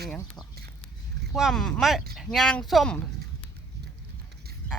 นี่ยังก็ความมะยางส้ม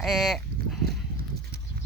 เออ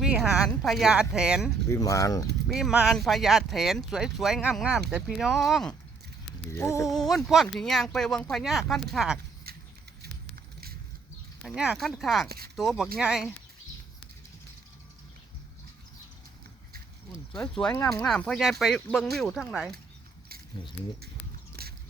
วิหารพญาแถน วิมานวิมานพญาแถน สวยๆงามๆแต่พี่น้องเดี๋ยวอู้จะนพ่อมสิย่างไปเวังพญาขั้นขากพญาขั้นขากตัวบักใหญ่อุ่นสวยๆงามๆพญาไปเบิ่งวิวทั้งไหน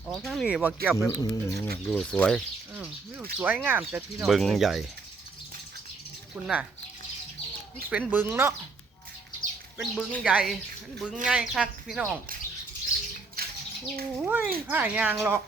ออกทั้งนี้บ่เกี่ยวไปอืมอืมอืมดูสวยเออวิวสวยงามแต่พี่น้องบึงใหญ่ คุณน่ะนี่เป็นบึงเนาะเป็นบึงใหญ่เป็นบึงใหญ่คักพี่น้องโอ้ยผ้ายางเลาะ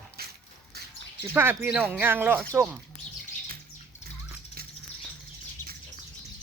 สิผ้าพี่น้องยางเลาะส้ม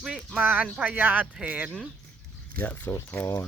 วิมานพญาเถน ยะโสธร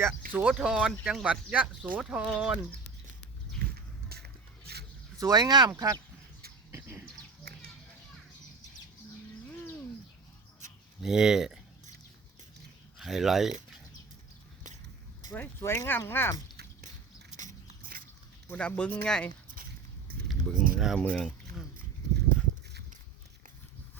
ยะโสธรจังหวัดยะโสธร สวยงามครับนี่ไฮไลท์สวยสวยงามงามบุดาบึงไงบึงหน้าเมือง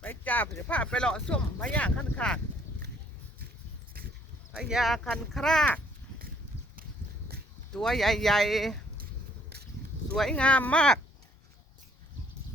ไปจ้าเดี๋ยวพาไปเลาะส้มพญาคันคากพญาคันคราก ตัวใหญ่ๆส วยงามมาก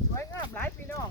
สวยงามหลายพี่น้อง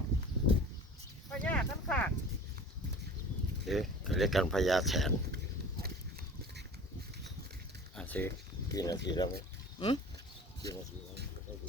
พญาคันคากเอ๊ะเขาเรียกกันพญาแถนอะสิกี่นาทีแล้วไหมอืมกี่นาทีแล้วไม่ได้ดู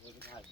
ไม่ได้ถ่าย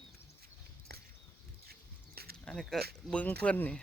อันนี้ก็บึงเพื่อนนี่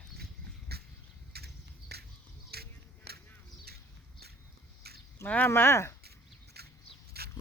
มามา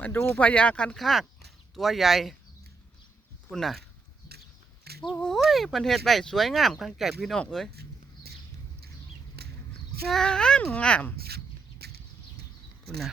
มาดูพญาคันคาก ตัวใหญ่คุณน่ะ โอ้ยประเทศใบสวยงามข้างใจพี่น้องเอ้ยงามงามคุณน่ะ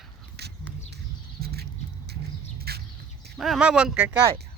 มา มาเบิ่งใกล้ๆ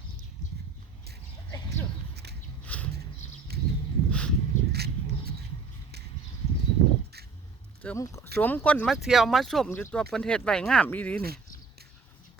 สมสมคนมาเที่ยวมาชมอยู่ตัวประเทศใบงามอีดีนี่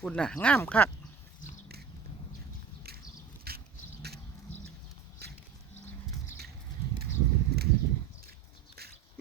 พุ่นน่ะงามคัก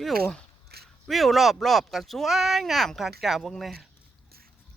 วิว วิวรอบรอบๆก็สวยงามคักจ้าเบิ่งเนี่ย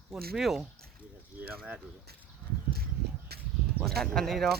พุ่นวิวกี่นาทีแล้วแม่ดูดิบ่ท่านอันนี้ดอก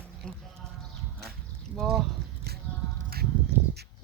บ่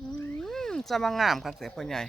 อืมจะมางามคักเสียพ่อใหญ่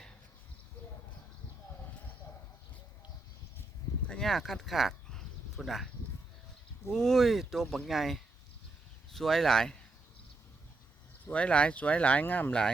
ขะย่าคัดขาก พุ่นน่ะอุ้ยตัวบักใหญ่สวยหลาย สวยหลาย สวยหลายงามหลาย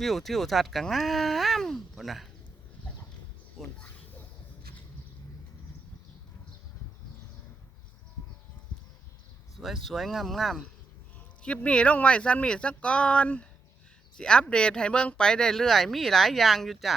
วิวทิวทัศน์ก็งามพุ่นน่ะพุ่นสวยสวยงามงามคลิปนี้ต้องไว้สันมีสักก่อนสิอัปเดตให้เบิ่งไปได้เรื่อย มีหลายอย่างอยู่จ้ะ